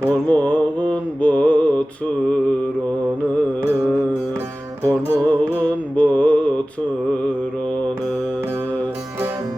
parmağın batır aney, parmağın batır aney.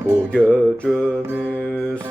Bu gece misafirim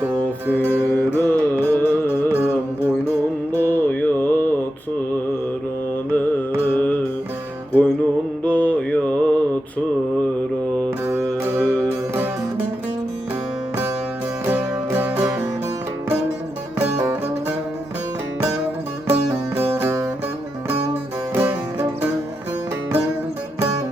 boynunda yatır aney, Koynunda yatır anne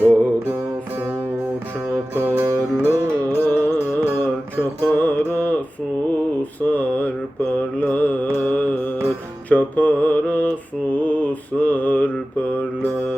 Lodosu çaparlar Çapara su sarparlar Çapara su sarparlar.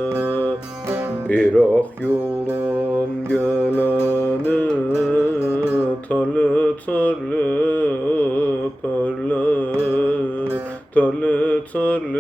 İrak ah yoldan gelene Tale tale öperler Tale tale